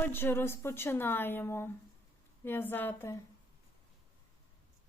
Отже, розпочинаємо в'язати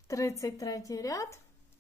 33 ряд,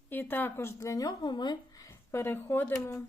і також для нього ми переходимо в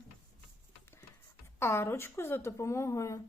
арочку за допомогою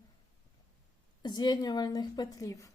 з'єднювальних петлів.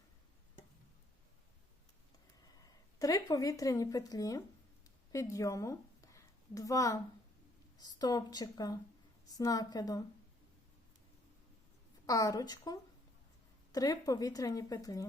Три повітряні петлі підйому, два стовпчика з накидом в арочку, три повітряні петлі.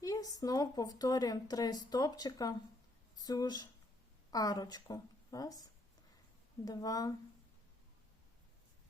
І знову повторюємо три стовпчика цю ж арочку. Раз, два,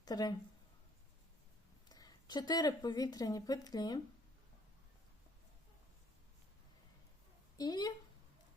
три. Чотири повітряні петлі. І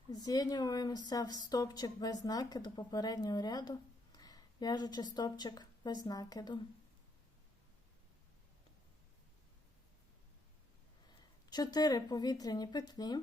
з'єднуємося в стовпчик без накиду попереднього ряду, в'яжучи стовпчик без накиду. Чотири повітряні петлі.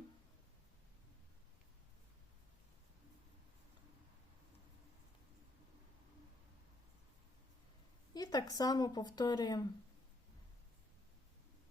І так само повторюємо.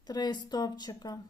Три стовпчика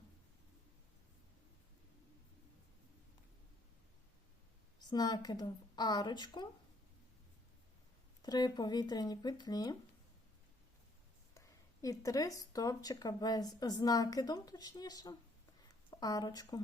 з накидом в арочку, три повітряні петлі і три стовпчика без з накидом, точніше, в арочку.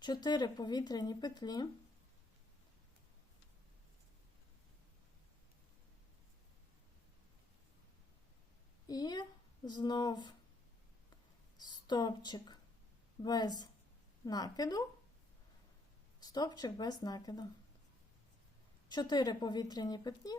Чотири повітряні петлі. І знов стовпчик без накиду, стовпчик без накиду. Чотири повітряні петлі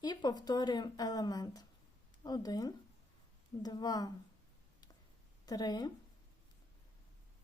і повторюємо елемент. Один, два, три,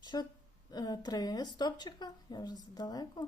чотири, три стовпчика, я вже задалеко,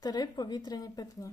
три повітряні петлі.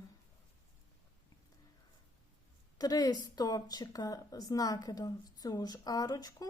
Три стовпчика з накидом в цю ж арочку.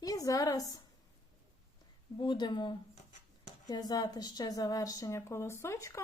І зараз будемо в'язати ще завершення колосочка.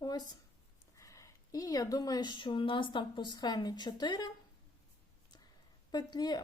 Ось. І я думаю, що у нас там по схемі 4 петлі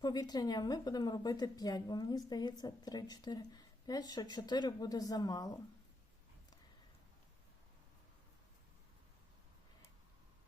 повітряні, а ми будемо робити 5, бо мені здається 3, 4, 5, що 4 буде замало.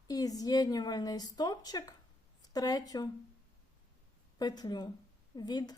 І з'єднювальний стовпчик в третю петлю від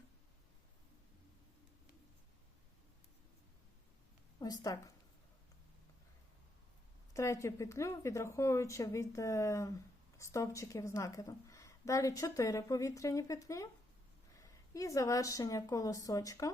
ось так. Третю петлю, відраховуючи від е, стовпчиків з накидом. Далі 4 повітряні петлі і завершення колосочка.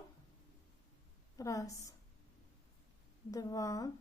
Раз, два,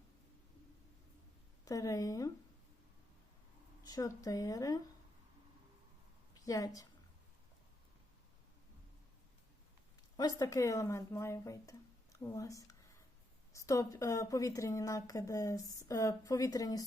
три. 4, 5. Ось такий елемент має вийти у вас. Стоп, повітряні накиди, повітряні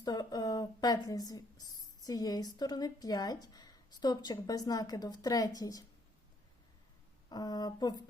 петлі з цієї сторони 5, стопчик без накиду в третій,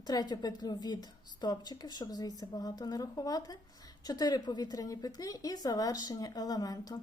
третю петлю від стопчиків, щоб звідси багато не рахувати. 4 повітряні петлі і завершення елементу.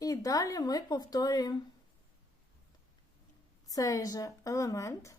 І далі ми повторюємо цей же елемент,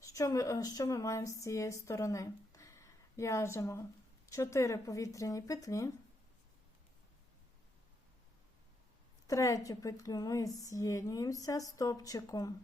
що ми, е, що ми маємо з цієї сторони. В'яжемо 4 повітряні петлі. Третю петлю ми з'єднуємося стопчиком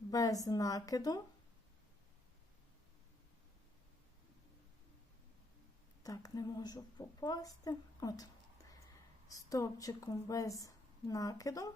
без накиду. Так, не можу попасти. От стовпчиком без накиду.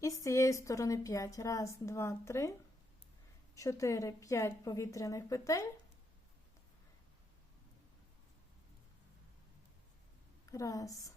І з цієї сторони 5. Раз, два, три, 4, 5 повітряних петель. Раз,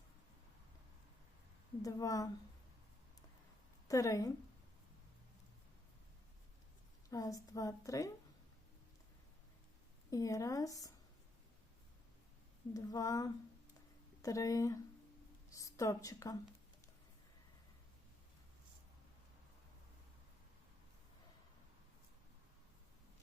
два, три. Раз, два, три. І раз, два, три стопчика.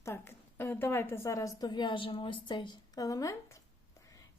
Так, е, давайте зараз дов'яжемо ось цей елемент.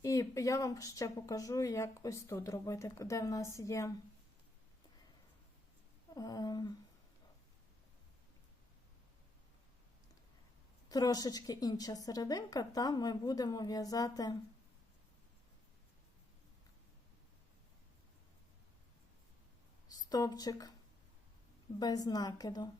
І я вам ще покажу, як ось тут робити, де в нас є е, трошечки інша серединка, там ми будемо в'язати стовпчик без накиду.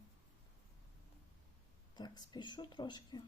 Так, спішу трошки.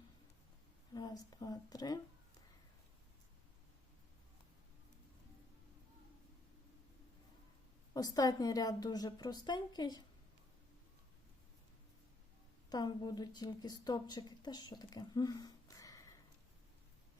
Раз, два, три. Останній ряд дуже простенький. Там будуть тільки стовпчики. Та що таке?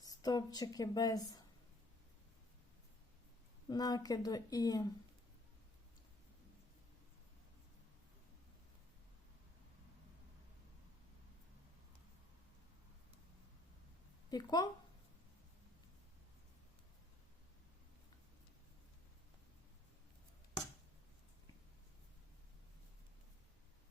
Стовпчики без накиду і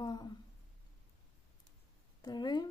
Два, три.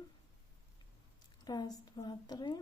Раз, два, три.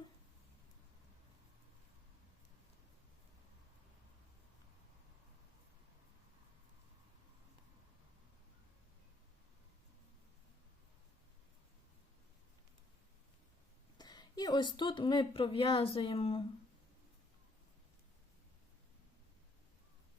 І ось тут ми пров'язуємо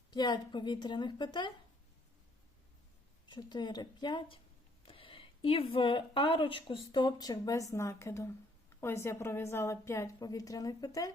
5 повітряних петель. 4, 5. І в арочку стовпчик без накиду. Ось я пров'язала 5 повітряних петель.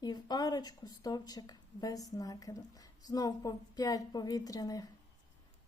І в арочку стовпчик без накиду. Знову по 5 повітряних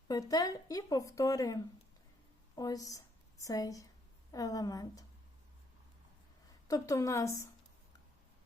петель і повторюємо ось цей елемент. Тобто у нас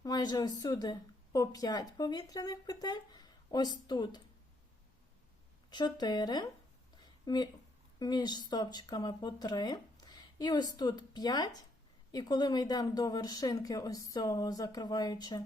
майже ось сюди по 5 повітряних петель, ось тут 4, між стопчиками по 3, і ось тут 5. І коли ми йдемо до вершинки ось цього, закриваючи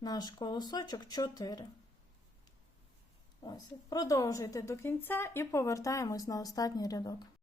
наш колосочок, 4. Ось, продовжуйте до кінця і повертаємось на останній рядок.